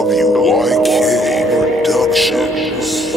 WYK Productions.